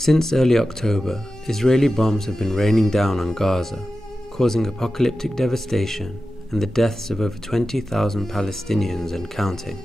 Since early October, Israeli bombs have been raining down on Gaza, causing apocalyptic devastation and the deaths of over 20,000 Palestinians and counting.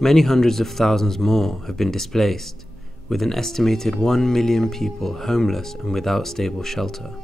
Many hundreds of thousands more have been displaced, with an estimated 1 million people homeless and without stable shelter.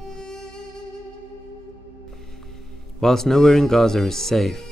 Whilst nowhere in Gaza is safe,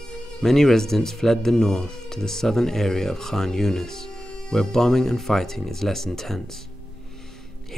many residents fled the north to the southern area of Khan Yunis, where bombing and fighting is less intense.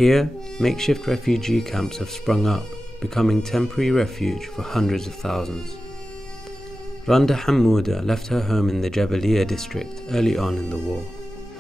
Here, makeshift refugee camps have sprung up, becoming temporary refuge for hundreds of thousands. Randa Hamouda left her home in the Jabaliya district early on in the war.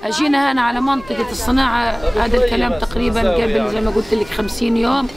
أجينا هنا على منطقة الصناعة. هذا الكلام تقريبا قبل زي ما قلت لك 50 يوم.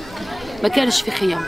ما كانش في خيام.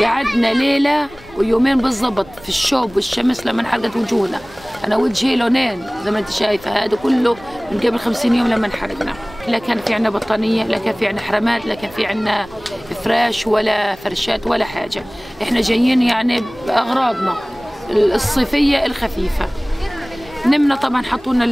قعدنا ليلة ويومين بالضبط في الشوب والشمس لما انحرقت وجوهنا. أنا وجهي لونين زي ما أنت شايفة. هذا كله من قبل 50 يوم لما انحرقنا. لا كان في عنا بطانية لا كان في عنا حرامات لا كان في عنا فراش ولا فرشات ولا حاجة. إحنا جايين يعني بأغراضنا الصيفية الخفيفة. نمنا طبعا حطونا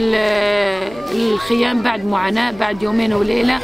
الخيام بعد معاناة بعد يومين وليلة.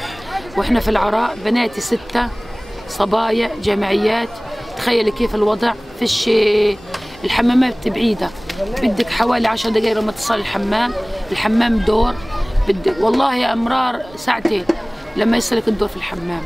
وإحنا في العراء بناتي ستة صبايا جمعيات تخيلي كيف الوضع فيش الحمامات بعيدة. بدك حوالي عشر دقايق لما تصل الحمام. الحمام دور. بدك والله يا أمرار ساعتين لما يصلك الدور في الحمام.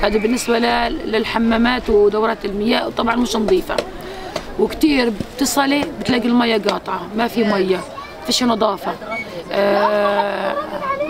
هذا بالنسبة للحمامات ودورات المياه وطبعا مش نظيفة. وكتير بتصلي بتلاقي المية قاطعة ما في مية فيش نظافة. آه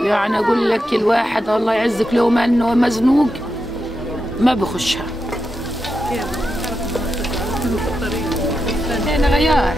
يعني أقول لك الواحد الله يعزك لو ما إنه مزنوق ما بخشها. هنا غيار.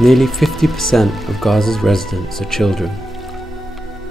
Nearly 50% of Gaza's residents are children.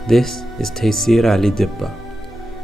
This is Taysir Ali Dibba.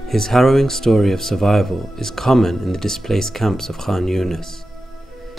His harrowing story of survival is common in the displaced camps of Khan Yunis.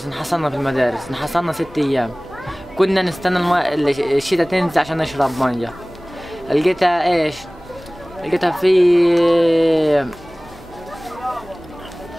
انحصرنا في المدارس انحصرنا ست أيام كنا نستنى المو... الشتاء تنزل عشان نشرب ميه لقيتها إيش لقيتها في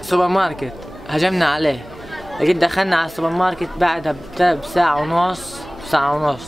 سوبر ماركت هجمنا عليه لقيت دخلنا على السوبر ماركت بعدها بساعة ونص ساعة ونص.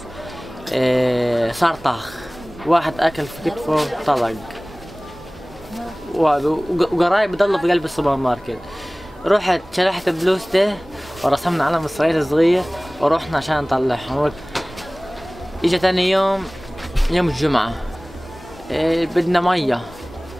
إيه صار طخ واحد أكل في كتفه طلق. وقرايب ضلوا في قلب السوبر ماركت. رحت شرحت بلوزته ورسمنا علم اسرائيل صغير ورحنا عشان نطلعهم. اجى ثاني يوم يوم الجمعة. إيه بدنا مية.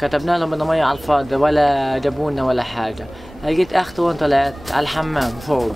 كتبنا لهم بدنا مية على الفاضي ولا جابونا ولا حاجة. لقيت أختي وين طلعت؟ على الحمام فوق.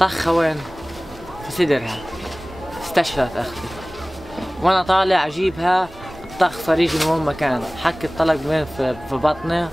طخة وين؟ في صدرها. استشفت أختي. وأنا طالع أجيبها الطخ صار يجي من وين ما كان. حك الطلق في, في بطني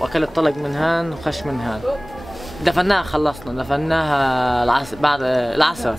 وأكل الطلق من هان وخش من هان. دفناها خلصنا. دفناها العصر بعد العصر.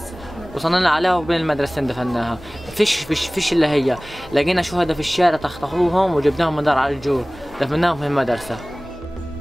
وصلنا عليها وبين المدرستين دفناها فيش فيش فيش الا هي لقينا شهداء في الشارع طخطخوهم وجبناهم من دار على الجور دفناهم في المدرسة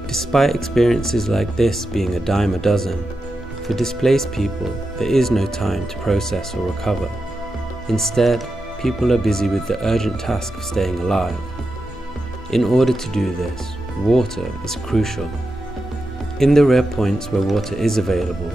Despite experiences like this being a dime a dozen, for displaced people there is no time to process or recover. Instead, people are busy with the urgent task of staying alive. In order to do this, water is crucial. In the rare points where water is available,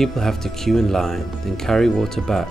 people have to queue in line, then carry water back,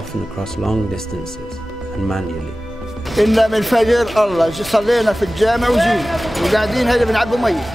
often across long distances, and manually. إنا من الفجر الله صلينا في الجامع وجينا وقاعدين هنا بنعبوا مية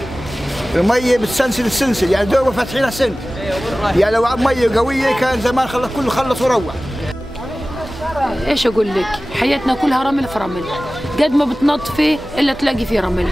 المية بتسلسل السلسل يعني دوبه فاتحينها سن يعني لو عب مية قوية كان زمان خلص كله خلص وروح. إيش أقول لك؟ حياتنا كلها رمل في رمل. قد ما بتنظفي إلا تلاقي في رمل.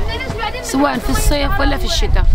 سواء في الصيف ولا في الشتاء.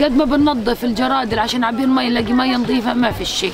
قد ما بننظف الجرادل عشان نعبي المي نلاقي ميه نظيفة ما في شيء.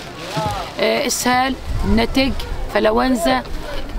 آه إسهال نتج فلونزا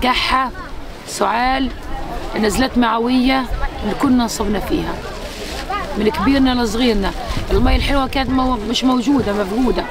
كحة سعال نزلات معوية اللي كنا نصبنا فيها. من كبيرنا لصغيرنا. المي الحلوة كانت مش موجودة مفقودة.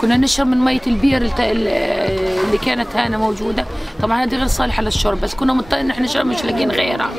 كنا نشرب من مية البير اللي كانت هنا موجودة. طبعا هذه غير صالحة للشرب بس كنا مضطرين إحنا نشرب مش لاقيين غيرها.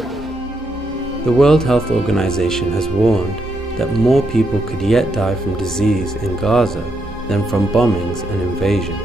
The World Health Organization has warned that more people could yet die from disease in Gaza than from bombings and invasion,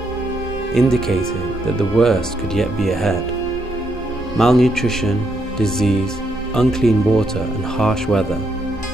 indicating that the worst could yet be ahead. Malnutrition, disease, unclean water, and harsh weather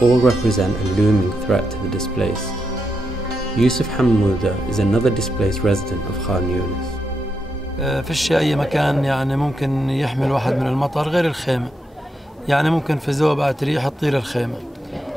all represent a looming threat to the displaced. Yusuf Hamouda is another displaced resident of Khan Yunis. فيش أي مكان يعني ممكن يحمل واحد من المطر غير الخيمة يعني ممكن في زوبعة ريح تطير الخيمة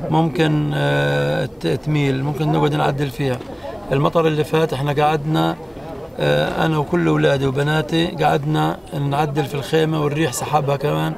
ممكن آه، تميل ممكن نقعد نعدل فيها. المطر اللي فات إحنا قعدنا آه، أنا وكل أولادي وبناتي قعدنا نعدل في الخيمة والريح سحبها كمان.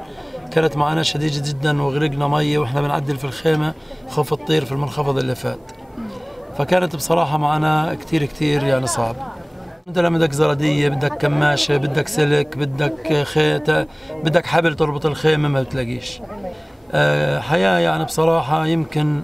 كانت معنا شديدة جدا وغرقنا مية وإحنا بنعدل في الخيمة خوف تطير في المنخفض اللي فات. فكانت بصراحة معنا كثير كثير يعني صعب. أنت لما بدك زرديه بدك كماشة بدك سلك بدك خيط بدك حبل تربط الخيمة ما بتلاقيش. آه، حياة يعني بصراحة يمكن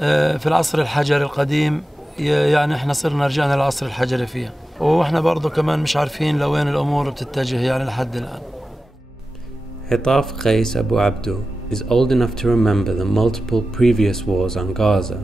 آه، في العصر الحجري القديم يعني إحنا صرنا رجعنا للعصر الحجري فيها. وإحنا برضه كمان مش عارفين لوين الأمور بتتجه يعني لحد الآن. Hitaf Qais Abu Abdul is old enough to remember the multiple previous wars on Gaza,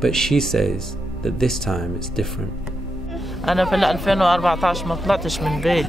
but she says that this time it's different. أنا في 2014 ما طلعتش من بيت.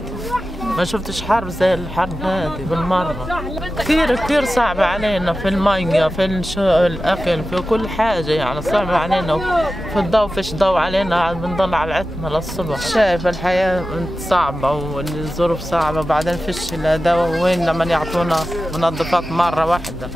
ما شفتش حرب زي الحرب هذه بالمرة. كثير كثير صعبة علينا في المية في الأكل في كل حاجة يعني صعبة علينا. في الضوء فيش ضوء علينا بنضل على عتمة للصبح. شايف الحياة صعبة والظروف صعبة وبعدين فيش لا دواء. وين لما يعطونا منظفات مرة واحدة؟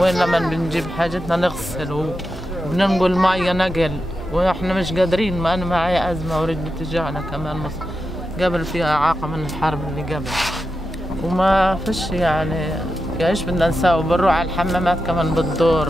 وين لما بنجيب حاجتنا نغسل وبننقل مية نقل؟ وإحنا مش قادرين ما أنا معي أزمة ورجلي تجعنا كمان مصر. قبل فيها إعاقة من الحرب اللي قبل. وما فيش يعني إيش بدنا نساوي بنروح على الحمامات كمان بالدور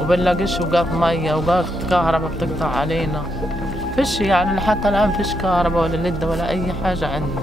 وبنلاقيش اوقات مية اوقات كهرباء بتقطع علينا. فيش يعني لحتى الآن فيش كهرباء ولا لدة ولا أي حاجة عندنا.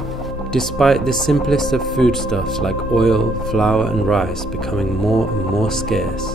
Despite the simplest of foodstuffs like oil, flour, and rice becoming more and more scarce,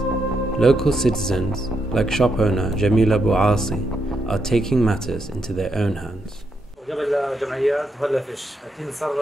local citizens, like shop owner Jamila Bouasi, are taking matters into their own hands. قبل جمعيات وهلا فيش. الحين صار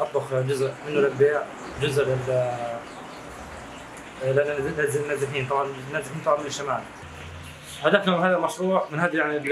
أطبخ جزء منه للبيع جزء لل للنازحين. طبعا النازحين طبعا من الشمال. هدفنا من هذا المشروع من هذه يعني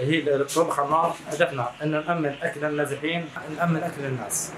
هي الطبخ على النار. هدفنا أن نأمن أكل النازحين نأمن أكل الناس.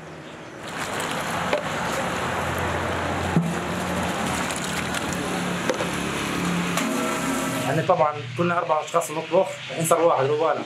يعني طبعا كنا أربع أشخاص نطبخ الحين صار واحد هو أنا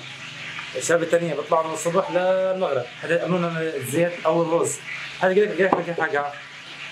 الشباب الثانية بيطلعوا من الصبح للمغرب. هذا يعملوا لنا الزيت أو الرز هذا قلت لك لك حاجة.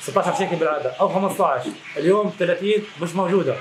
16 شيكل بالعادة. أو 15 اليوم 30 مش موجودة.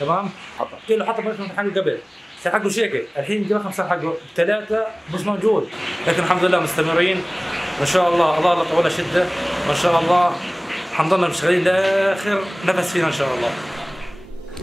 تمام؟ كيلو حتى من حقه قبل. كان حقه شيكل الحين جاب خمسة حقه ثلاثة مش موجود. لكن الحمد لله مستمرين. ما شاء الله. الله لا طول شدة. ما شاء الله. حنضلنا مشغلين لآخر نفس فينا إن شاء الله.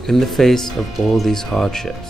In the face of all these hardships,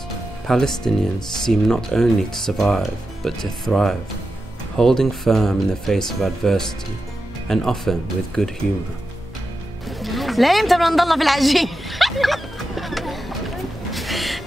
Palestinians seem not only to survive but to thrive, holding firm in the face of adversity and often with good humor. لامتى بدنا نضلنا في العجين؟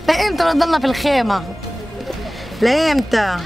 لامتى بدنا نضلنا في الخيمة؟ لامتى؟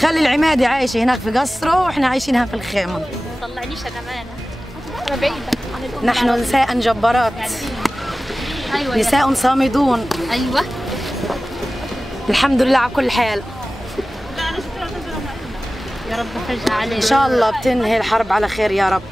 خلي العمادي عايشة هناك في قصره وإحنا عايشين هنا في الخيمة. طلعنيش كمان أنا بعيدة نحن نساء جبارات. أيوة نساء صامدون. أيوة الحمد لله على كل حال. يا رب فرجها علينا إن شاء الله بتنهي الحرب على خير يا رب.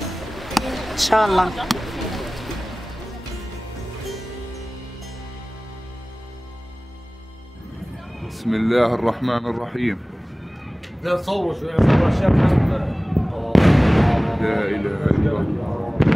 إن شاء الله. بسم الله الرحمن الرحيم. لا تصور شوي لا إله إلا الله.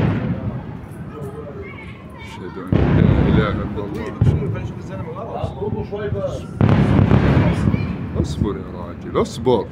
اشهد ان لا اله الا الله اصبر يا راجل اصبر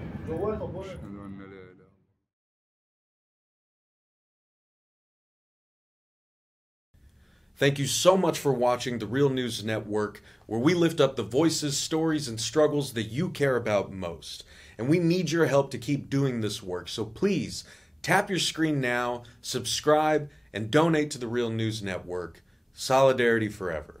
Thank you so much for watching the Real News Network, where we lift up the voices, stories, and struggles that you care about most. And we need your help to keep doing this work. So please tap your screen now, subscribe, and donate to the Real News Network. Solidarity forever.